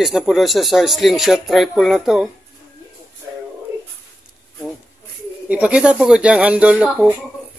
practice na po daw siya sa slingshot rifle na to. Oh. Ipakita po ko diyang handle na po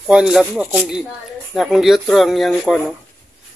kuan lang akong gi na akong giotro ang yang kuan no.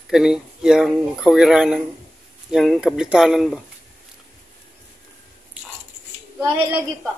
Kani yang kawiranan yang kablitanan ba. Gahit lagi pa.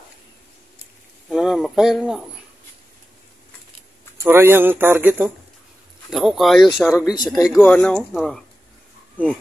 Ano na makaya na. Ora yang target oh. Dako kayo siya ro di siya kay go na oh. Hmm.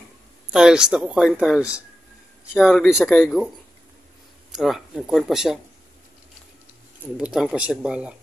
Tiles dako kain tiles. Siya ro di siya kay go. Ara, nagkuan pa siya. Nagbutang pa siya bala.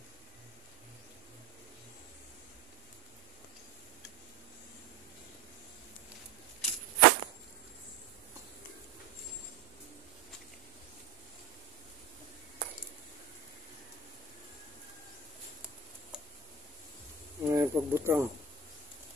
May pagbutang.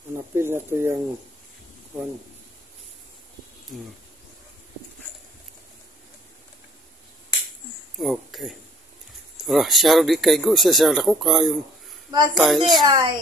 Manapil na to yung kuan. Hmm. Okay. Tara, siya ro di kay go siya siya dako kayong Basta Tiles. hindi ay.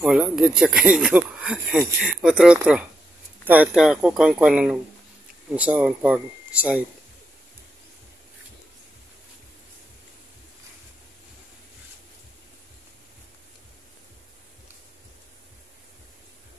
Wala, gid siya kaigo. otro, otro. Tata ko kang kuan ano, ang saon pag site.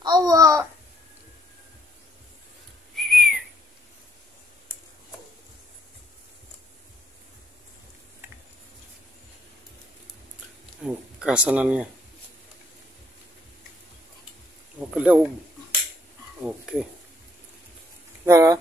Awa. Ang kasanan niya. O kadaog. Okay. Nara.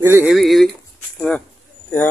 Dili, hiwi, hiwi. Kana. Kaya.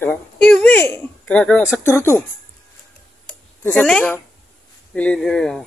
Kana. Iwi. Kana, kana. Sakto ro to. Tisa, Kani? tisa. Dili, dili na.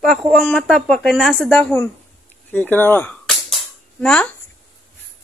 Pako ang mata pa kay nasa dahon. Sige ka na ra. Na?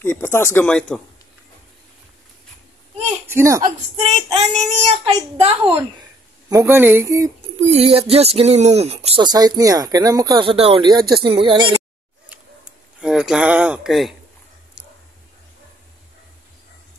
Ipataas gamay to. Eh, Sige na. ag straight ani niya kay dahon. Mo gani, i-adjust gani mo sa site niya. Kaya naman ka sa down, i-adjust ni mo. Yan, Ayot lang, okay.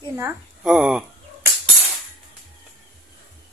Ina? Oo.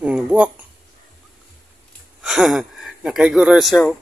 Mm, buwak. Nakaigura siya. oh.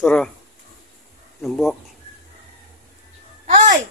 Tara. Nabuwak. Ay!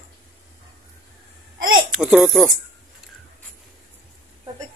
Ali! Otro, otro.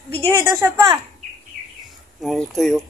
Video daw siya pa. Ay, tayo.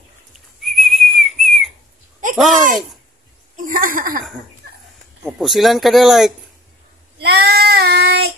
Ikaw! Ay! Mapusilan ka na like. Like!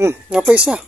Hmm, nga pa isa.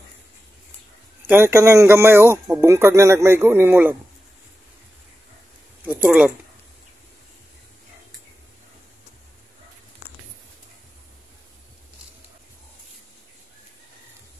Kaya ka ng gamay oh. Mabungkag na nagmaigo ni mo lab. Otro lab.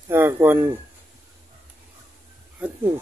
Ah, kuan. At, hmm.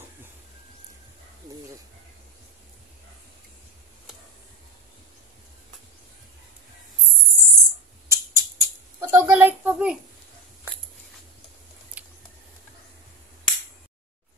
Patoga like pa be.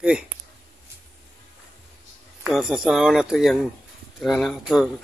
Okay. So, sa tanaw na to yung tara na ito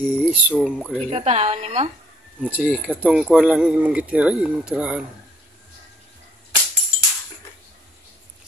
i-zoom ko dali. Ikaw tanawan ni mo? Sige, katong ko lang imong gitira, imong tirahan.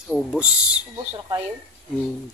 Sa ubos. Ubus ra kayo. Hmm.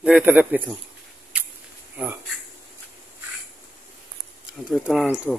Dari tadap ito. Ah. Ito ito na ito.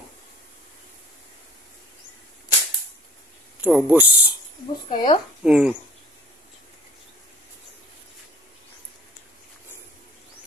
Ito, ubos. Ubus kayo? Hmm.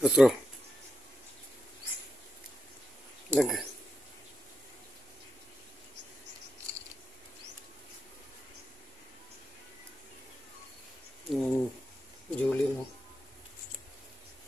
Otro. Lag.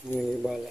May bala.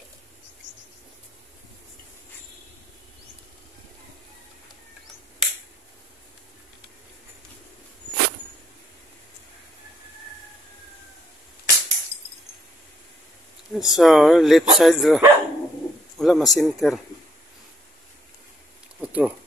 Sa left side ra. Wala ma-center. Otro.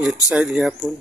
Left side gihapon.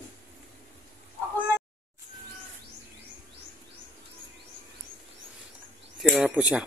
Tira po siya.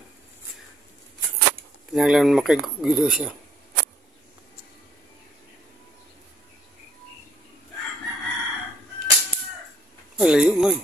Pinanglan makigugido siya. Malayo man.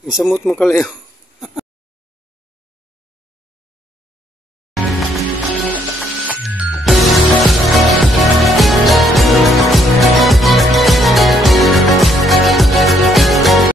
Ang samot mo kalayo.